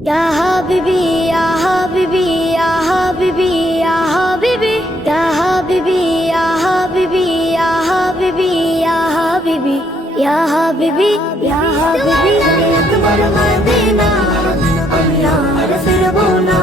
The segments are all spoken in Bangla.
Ya Habibi, Ya Habibi, Ya Habibi, Ya Habibi, Ya Habibi, Ya Habibi, Ya Habibi, Ya Habibi, Ya Habibi, Ya Habibi, তোমার মদিনা আমি আর ফিরব না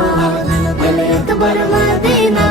বলে তোমার মদিনা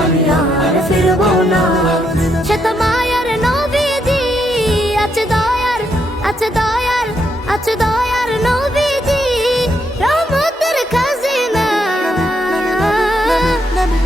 আমি আর ফিরব না শত মায়ার নবীজি আছে দয়ার আছে দয়ার আছে দয়ার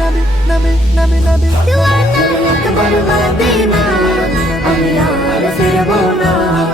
nabi nabi nabi nabi Yıllar nerede kabarmadı inan Onu yâre firavuna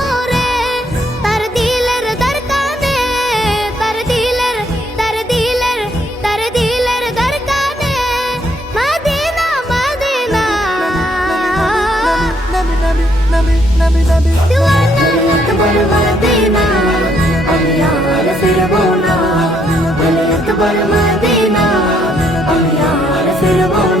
freedom of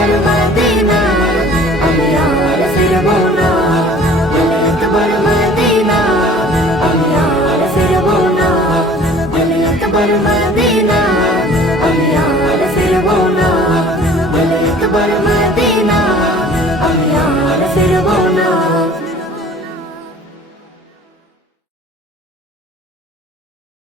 what will be?